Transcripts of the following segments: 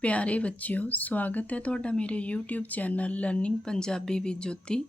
ਪਿਆਰੇ ਬੱਚਿਓ, ਸਵਾਗਤ ਹੈ ਤੁਹਾਡਾ ਮੇਰੇ YouTube channel learning Punjabi with Jyoti.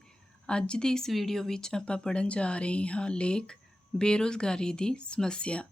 ਅੱਜ ਦੀ ਇਸ ਵੀਡੀਓ ਵਿੱਚ ਆਪਾਂ ਪੜਨ ਜਾ ਰਹੇ ਹਾਂ ਲੇਖ ਬੇਰੋਜ਼ਗਾਰੀ ਦੀ ਸਮੱਸਿਆ।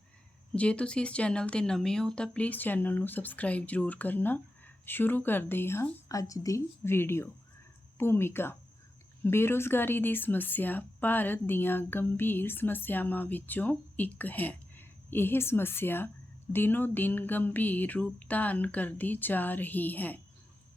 ਜੇ ਤੁਸੀਂ ਇਸ ਚੈਨਲ ਤੇ ਨਵੇਂ ਹੋ ਤਾਂ ਪਲੀਜ਼ ਚੈਨਲ ਨੂੰ ਸਬਸਕ੍ਰਾਈਬ ਜ਼ਰੂਰ ਕਰਨਾ। ਸ਼ੁਰੂ ਕਰਦੇ ਹਾਂ ਅੱਜ ਦੀ ਵੀਡੀਓ। ਭੂਮਿਕਾ। ਬੇਰੋਜ਼ਗਾਰੀ ਦੀ ਸਮੱਸਿਆ ਭਾਰਤ ਦੀਆਂ ਗੰਭੀਰ ਸਮੱਸਿਆਵਾਂ ਵਿੱਚੋਂ ਇੱਕ ਹੈ। ਇਹ ਸਮੱਸਿਆ ਦਿਨੋ ਦਿਨ ਗੰਭੀਰ ਰੂਪ ਧਾਰਨ ਕਰਦੀ ਜਾ ਰਹੀ ਹੈ।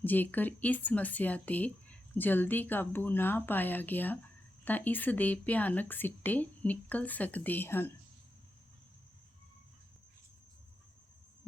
ਜੇਕਰ ਇਸ ਸਮੱਸਿਆ ਤੇ ਜਲਦੀ ਕਾਬੂ ਨਾ ਪਾਇਆ ਗਿਆ, ਤਾਂ ਇਸ ਦੇ ਭਿਆਨਕ ਸਿੱਟੇ ਨਿਕਲ ਸਕਦੇ ਹਨ।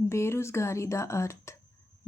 ਬੇਰੁਜ਼ਗਾਰੀ ਦਾ ਅਰਥ,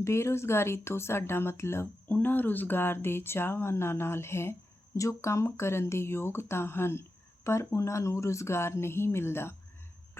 ਬੇਰੁਜ਼ਗਾਰੀ ਤੋਂ ਸਾਡਾ ਮਤਲਬ ਉਹਨਾਂ ਰੁਜ਼ਗਾਰ ਦੇ ਚਾਹਵਾਨਾਂ ਨਾਲ ਹੈ, ਜੋ ਕੰਮ ਕਰਨ ਦੇ ਯੋਗ ਤਾਂ ਹਨ, ਪਰ ਉਹਨਾਂ ਨੂੰ ਰੁਜ਼ਗਾਰ ਨਹੀਂ ਮਿਲਦਾ।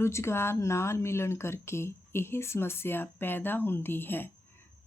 ਰੁਜ਼ਗਾਰ ਨਾ ਮਿਲਣ ਕਰਕੇ ਇਹ ਸਮੱਸਿਆ ਪੈਦਾ ਹੁੰਦੀ ਹੈ।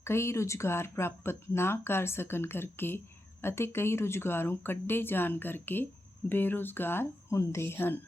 ਕਈ ਰੁਜ਼ਗਾਰ ਪ੍ਰਾਪਤ ਨਾ ਕਰ ਸਕਣ ਕਰਕੇ ਅਤੇ ਕਈ ਰੁਜ਼ਗਾਰੋਂ ਕੱਢੇ ਜਾਣ ਕਰਕੇ ਬੇਰੁਜ਼ਗਾਰ ਹੁੰਦੇ ਹਨ।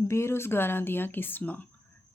ਬੇਰੁਜ਼ਗਾਰਾਂ ਦੀਆਂ ਕਿਸਮਾਂ।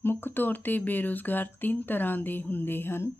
ਮੁੱਖ ਤੌਰ ਤੇ ਬੇਰੁਜ਼ਗਾਰ ਤਿੰਨ ਤਰ੍ਹਾਂ ਦੇ ਹੁੰਦੇ ਹਨ।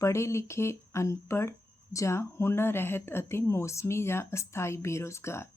ਪੜ੍ਹੇ ਲਿਖੇ ਅਨਪੜ੍ਹ ਜਾਂ ਹੁਨਰ ਰਹਿਤ ਅਤੇ ਮੌਸਮੀ ਜਾਂ ਅਸਥਾਈ ਬੇਰੁਜ਼ਗਾਰ।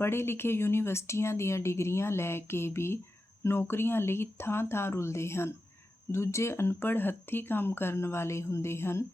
ਪੜ੍ਹੇ ਲਿਖੇ ਯੂਨੀਵਰਸਿਟੀਆਂ ਦੀਆਂ ਡਿਗਰੀਆਂ ਲੈ ਕੇ ਵੀ ਨੌਕਰੀਆਂ ਲਈ ਥਾਂ-ਥਾਂ ਰੁਲਦੇ ਹਨ। ਦੂਜੇ ਅਨਪੜ੍ਹ ਹੱਥੀਂ ਕੰਮ ਕਰਨ ਵਾਲੇ ਹੁੰਦੇ ਹਨ।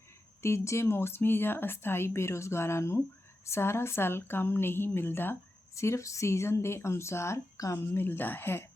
ਤੀਜੇ ਮੌਸਮੀ ਜਾਂ ਅਸਥਾਈ ਬੇਰੁਜ਼ਗਾਰਾਂ ਨੂੰ ਸਾਰਾ ਸਾਲ ਕੰਮ ਨਹੀਂ ਮਿਲਦਾ, ਸਿਰਫ ਸੀਜ਼ਨ ਦੇ ਅਨੁਸਾਰ ਕੰਮ ਮਿਲਦਾ ਹੈ।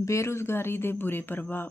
ਬੇਰੁਜ਼ਗਾਰੀ ਦੇ ਬੁਰੇ ਪ੍ਰਭਾਵ।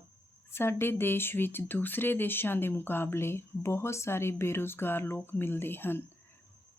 ਸਾਡੇ ਦੇਸ਼ ਵਿੱਚ ਦੂਸਰੇ ਦੇਸ਼ਾਂ ਦੇ ਮੁਕਾਬਲੇ ਬਹੁਤ ਸਾਰੇ ਬੇਰੁਜ਼ਗਾਰ ਲੋਕ ਮਿਲਦੇ ਹਨ।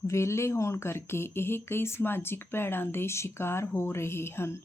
ਵਿਹਲੇ ਹੋਣ ਕਰਕੇ ਇਹ ਕਈ ਸਮਾਜਿਕ ਭੈੜਾਂ ਦੇ ਸ਼ਿਕਾਰ ਹੋ ਰਹੇ ਹਨ।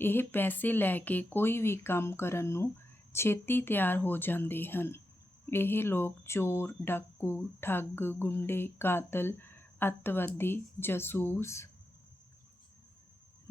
ਇਹ ਪੈਸੇ ਲੈ ਕੇ ਕੋਈ ਵੀ ਕੰਮ ਕਰਨ ਨੂੰ ਛੇਤੀ ਤਿਆਰ ਹੋ ਜਾਂਦੇ ਹਨ। ਇਹ ਲੋਕ ਚੋਰ, ਡਾਕੂ, ਠੱਗ, ਗੁੰਡੇ, ਕਾਤਲ, ਅੱਤਵਾਦੀ, ਜਾਸੂਸ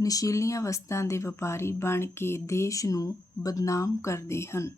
ਨਸ਼ੀਲੀਆਂ ਵਸਤਾਂ ਦੇ ਵਪਾਰੀ ਬਣ ਕੇ ਦੇਸ਼ ਨੂੰ ਬਦਨਾਮ ਕਰਦੇ ਹਨ।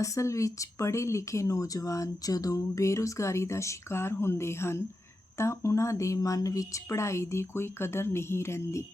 ਅਸਲ ਵਿੱਚ ਪੜ੍ਹੇ ਲਿਖੇ ਨੌਜਵਾਨ ਜਦੋਂ ਬੇਰੁਜ਼ਗਾਰੀ ਦਾ ਸ਼ਿਕਾਰ ਹੁੰਦੇ ਹਨ ਤਾਂ ਉਹਨਾਂ ਦੇ ਮਨ ਵਿੱਚ ਪੜ੍ਹਾਈ ਦੀ ਕੋਈ ਕਦਰ ਨਹੀਂ ਰਹਿੰਦੀ।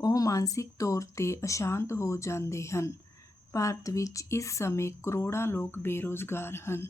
ਉਹ ਮਾਨਸਿਕ ਤੌਰ ਤੇ ਅਸ਼ਾਂਤ ਹੋ ਜਾਂਦੇ ਹਨ। ਭਾਰਤ ਵਿੱਚ ਇਸ ਸਮੇਂ ਕਰੋੜਾਂ ਲੋਕ ਬੇਰੁਜ਼ਗਾਰ ਹਨ।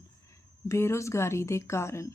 ਬੇਰੁਜ਼ਗਾਰੀ ਦੇ ਕਾਰਨ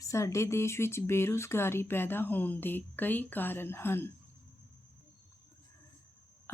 ਸਾਡੇ ਦੇਸ਼ ਵਿੱਚ ਬੇਰੁਜ਼ਗਾਰੀ ਪੈਦਾ ਹੋਣ ਦੇ ਕਈ ਕਾਰਨ ਹਨ।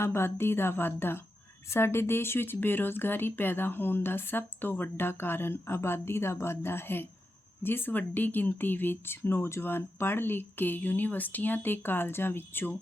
ਆਬਾਦੀ ਦਾ ਵਾਧਾ ਸਾਡੇ ਦੇਸ਼ ਵਿੱਚ ਬੇਰੋਜ਼ਗਾਰੀ ਪੈਦਾ ਹੋਣ ਦਾ ਸਭ ਤੋਂ ਵੱਡਾ ਕਾਰਨ ਆਬਾਦੀ ਦਾ ਵਾਧਾ ਹੈ। ਜਿਸ ਵੱਡੀ ਗਿਣਤੀ ਵਿੱਚ ਨੌਜਵਾਨ ਪੜ੍ਹ ਲਿਖ ਕੇ ਯੂਨੀਵਰਸਿਟੀਆਂ ਅਤੇ ਕਾਲਜਾਂ ਵਿੱਚੋਂ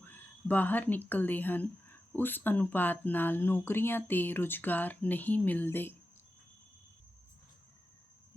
ਬਾਹਰ ਨਿਕਲਦੇ ਹਨ, ਉਸ ਅਨੁਪਾਤ ਨਾਲ ਨੌਕਰੀਆਂ ਤੇ ਰੁਜ਼ਗਾਰ ਨਹੀਂ ਮਿਲਦੇ।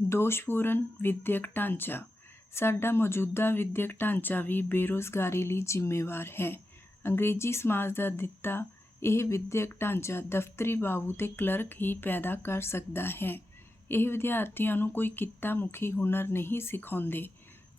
ਦੋਸ਼ਪੂਰਨ ਵਿਦਿਅਕ ਢਾਂਚਾ। ਸਾਡਾ ਮੌਜੂਦਾ ਵਿਦਿਅਕ ਢਾਂਚਾ ਵੀ ਬੇਰੋਜ਼ਗਾਰੀ ਲਈ ਜ਼ਿੰਮੇਵਾਰ ਹੈ। ਅੰਗਰੇਜ਼ੀ ਸਮਾਜ ਦਾ ਦਿੱਤਾ ਇਹ ਵਿਦਿਅਕ ਢਾਂਚਾ ਦਫ਼ਤਰੀ ਬਾਬੂ ਤੇ ਕਲਰਕ ਹੀ ਪੈਦਾ ਕਰ ਸਕਦਾ ਹੈ। ਇਹ ਵਿਦਿਆਰਥੀਆਂ ਨੂੰ ਕੋਈ ਕਿੱਤਾ ਮੁਖੀ ਹੁਨਰ ਨਹੀਂ ਸਿਖਾਉਂਦੇ।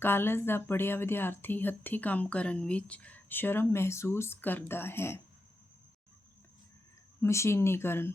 ਕਾਲਜ ਦਾ ਪੜ੍ਹਿਆ ਵਿਦਿਆਰਥੀ ਹੱਥੀਂ ਕੰਮ ਕਰਨ ਵਿੱਚ ਸ਼ਰਮ ਮਹਿਸੂਸ ਕਰਦਾ ਹੈ। ਮਸ਼ੀਨੀਕਰਨ।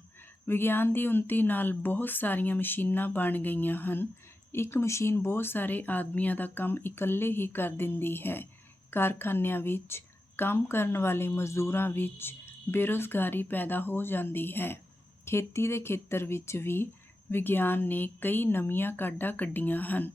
ਵਿਗਿਆਨ ਦੀ ਉન્નਤੀ ਨਾਲ ਬਹੁਤ ਸਾਰੀਆਂ ਮਸ਼ੀਨਾਂ ਬਣ ਗਈਆਂ ਹਨ। ਇੱਕ ਮਸ਼ੀਨ ਬਹੁਤ ਸਾਰੇ ਆਦਮੀਆਂ ਦਾ ਕੰਮ ਇਕੱਲੇ ਹੀ ਕਰ ਦਿੰਦੀ ਹੈ। ਕਾਰਖਾਨਿਆਂ ਵਿੱਚ ਕੰਮ ਕਰਨ ਵਾਲੇ ਮਜ਼ਦੂਰਾਂ ਵਿੱਚ ਬੇਰੋਜ਼ਗਾਰੀ ਪੈਦਾ ਹੋ ਜਾਂਦੀ ਹੈ। ਖੇਤੀ ਦੇ ਖੇਤਰ ਵਿੱਚ ਵੀ ਵਿਗਿਆਨ ਨੇ ਕਈ ਨਵੀਆਂ ਕਾਢਾਂ ਕੱਢੀਆਂ ਹਨ,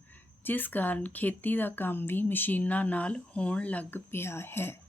ਜਿਸ ਕਾਰਨ ਖੇਤੀ ਦਾ ਕੰਮ ਵੀ ਮਸ਼ੀਨਾਂ ਨਾਲ ਹੋਣ ਲੱਗ ਪਿਆ ਹੈ।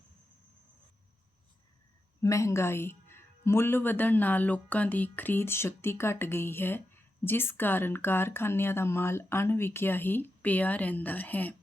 ਮਹਿੰਗਾਈ, ਮੁੱਲ ਵਧਣ ਨਾਲ ਲੋਕਾਂ ਦੀ ਖਰੀਦ ਸ਼ਕਤੀ ਘਟ ਗਈ ਹੈ, ਜਿਸ ਕਾਰਨ ਕਾਰਖਾਨਿਆਂ ਦਾ ਮਾਲ ਅਣਵਿਕਿਆ ਹੀ ਪਿਆ ਰਹਿੰਦਾ ਹੈ।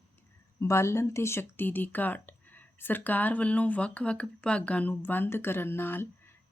ਬਾਲਣ ਤੇ ਸ਼ਕਤੀ ਦੀ ਘਾਟ, ਸਰਕਾਰ ਵੱਲੋਂ ਵੱਖ-ਵੱਖ ਵਿਭਾਗਾਂ ਨੂੰ ਬੰਦ ਕਰਨ ਨਾਲ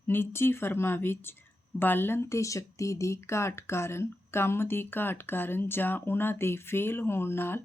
ਨਿੱਜੀ ਫਰਮਾਂ ਵਿੱਚ ਬਾਲਣ ਅਤੇ ਸ਼ਕਤੀ ਦੀ ਘਾਟ ਕਾਰਨ, ਕੰਮ ਦੀ ਘਾਟ ਕਾਰਨ ਜਾਂ ਉਹਨਾਂ ਦੇ ਫੇਲ ਹੋਣ ਨਾਲ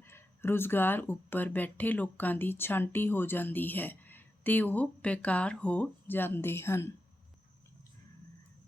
ਰੁਜ਼ਗਾਰ ਉੱਪਰ ਬੈਠੇ ਲੋਕਾਂ ਦੀ ਛਾਂਟੀ ਹੋ ਜਾਂਦੀ ਹੈ ਅਤੇ ਉਹ ਬੇਕਾਰ ਹੋ ਜਾਂਦੇ ਹਨ।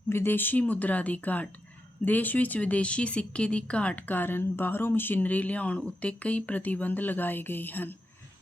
ਵਿਦੇਸ਼ੀ ਮੁਦਰਾ ਦੀ ਘਾਟ। ਦੇਸ਼ ਵਿੱਚ ਵਿਦੇਸ਼ੀ ਸਿੱਕੇ ਦੀ ਘਾਟ ਕਾਰਨ ਬਾਹਰੋਂ ਮਸ਼ੀਨਰੀ ਲਿਆਉਣ ਉੱਤੇ ਕਈ ਪ੍ਰਤੀਬੰਧ ਲਗਾਏ ਗਏ ਹਨ।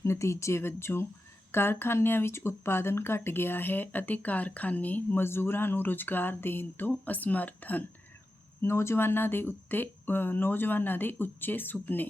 ਨਤੀਜੇ ਵਜੋਂ ਕਾਰਖਾਨਿਆਂ ਵਿੱਚ ਉਤਪਾਦਨ ਘਟ ਗਿਆ ਹੈ ਅਤੇ ਕਾਰਖਾਨੇ ਮਜ਼ਦੂਰਾਂ ਨੂੰ ਰੁਜ਼ਗਾਰ ਦੇਣ ਤੋਂ ਅਸਮਰਥ ਹਨ। ਨੌਜਵਾਨਾਂ ਦੇ ਉੱਤੇ ਨੌਜਵਾਨਾਂ ਦੇ ਉੱਚੇ ਸੁਪਨੇ।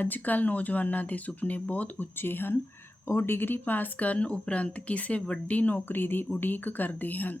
ਅੱਜ ਕੱਲ੍ਹ ਨੌਜਵਾਨਾਂ ਦੇ ਸੁਪਨੇ ਬਹੁਤ ਉੱਚੇ ਹਨ। ਉਹ ਡਿਗਰੀ ਪਾਸ ਕਰਨ ਉਪਰੰਤ ਕਿਸੇ ਵੱਡੀ ਨੌਕਰੀ ਦੀ ਉਡੀਕ ਕਰਦੇ ਹਨ।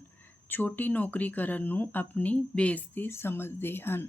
ਛੋਟੀ ਨੌਕਰੀ ਕਰਨ ਨੂੰ ਆਪਣੀ ਬੇਇੱਜ਼ਤੀ ਸਮਝਦੇ ਹਨ।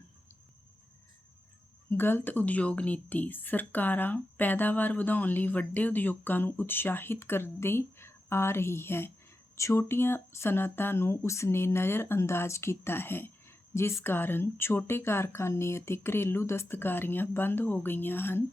ਗਲਤ ਉਦਯੋਗ ਨੀਤੀ ਸਰਕਾਰਾਂ ਪੈਦਾਵਾਰ ਵਧਾਉਣ ਲਈ ਵੱਡੇ ਉਦਯੋਗਾਂ ਨੂੰ ਉਤਸ਼ਾਹਿਤ ਕਰਦੀ ਆ ਰਹੀ ਹੈ। ਛੋਟੀਆਂ ਸਨਅਤਾਂ ਨੂੰ ਉਸਨੇ ਨਜ਼ਰਅੰਦਾਜ਼ ਕੀਤਾ ਹੈ, ਜਿਸ ਕਾਰਨ ਛੋਟੇ ਕਾਰਖਾਨੇ ਅਤੇ ਘਰੇਲੂ ਦਸਤਕਾਰੀਆਂ ਬੰਦ ਹੋ ਗਈਆਂ ਹਨ,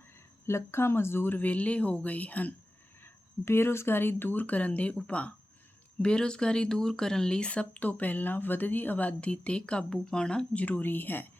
ਲੱਖਾਂ ਮਜ਼ਦੂਰ ਵਿਹਲੇ ਹੋ ਗਏ ਹਨ। ਬੇਰੁਜ਼ਗਾਰੀ ਦੂਰ ਕਰਨ ਦੇ ਉਪਾਅ। ਬੇਰੁਜ਼ਗਾਰੀ ਦੂਰ ਕਰਨ ਲਈ ਸਭ ਤੋਂ ਪਹਿਲਾਂ ਵਧਦੀ ਆਬਾਦੀ ਤੇ ਕਾਬੂ ਪਾਉਣਾ ਜ਼ਰੂਰੀ ਹੈ।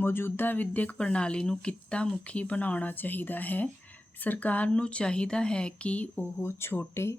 ਮੌਜੂਦਾ ਵਿੱਦਿਅਕ ਪ੍ਰਣਾਲੀ ਨੂੰ ਕਿੱਤਾ ਮੁਖੀ ਬਣਾਉਣਾ ਚਾਹੀਦਾ ਹੈ। ਸਰਕਾਰ ਨੂੰ ਚਾਹੀਦਾ ਹੈ ਕਿ ਉਹ ਛੋਟੇ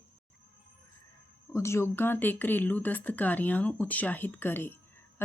ਉਦਯੋਗਾਂ ਅਤੇ ਘਰੇਲੂ ਦਸਤਕਾਰੀਆਂ ਨੂੰ ਉਤਸ਼ਾਹਿਤ ਕਰੇ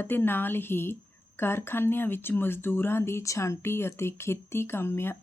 ਅਤੇ ਨਾਲ ਹੀ ਕਾਰਖਾਨਿਆਂ ਵਿੱਚ ਮਜ਼ਦੂਰਾਂ ਦੀ ਛਾਂਟੀ ਅਤੇ ਖੇਤੀ ਕਾਮਿਆਂ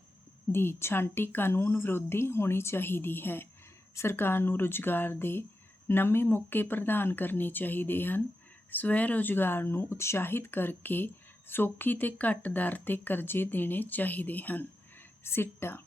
ਦੀ ਛਾਂਟੀ ਕਾਨੂੰਨ ਵਿਰੋਧੀ ਹੋਣੀ ਚਾਹੀਦੀ ਹੈ। ਸਰਕਾਰ ਨੂੰ ਰੁਜ਼ਗਾਰ ਦੇ ਨਵੇਂ ਮੌਕੇ ਪ੍ਰਦਾਨ ਕਰਨੇ ਚਾਹੀਦੇ ਹਨ। ਸਵੈ ਰੁਜ਼ਗਾਰ ਨੂੰ ਉਤਸ਼ਾਹਿਤ ਕਰਕੇ ਸੌਖੀ ਤੇ ਘੱਟ ਦਰ ਤੇ ਕਰਜ਼ੇ ਦੇਣੇ ਚਾਹੀਦੇ ਹਨ। ਸਿੱਟਾ।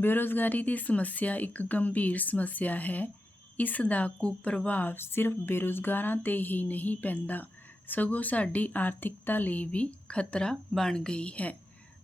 ਬੇਰੁਜ਼ਗਾਰੀ ਦੀ ਸਮੱਸਿਆ ਇੱਕ ਗੰਭੀਰ ਸਮੱਸਿਆ ਹੈ। ਇਸ ਦਾ ਕੁਪ੍ਰਭਾਵ ਸਿਰਫ ਬੇਰੁਜ਼ਗਾਰਾਂ ਤੇ ਹੀ ਨਹੀਂ ਪੈਂਦਾ। ਸਗੋਂ ਸਾਡੀ ਆਰਥਿਕਤਾ ਲਈ ਵੀ ਖਤਰਾ ਬਣ ਗਈ ਹੈ।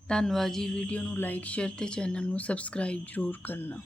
ਧੰਨਵਾਦ ਜੀ। ਵੀਡੀਓ ਨੂੰ ਲਾਈਕ, ਸ਼ੇਅਰ ਤੇ ਚੈਨਲ ਨੂੰ ਸਬਸਕ੍ਰਾਈਬ ਜ਼ਰੂਰ ਕਰਨਾ।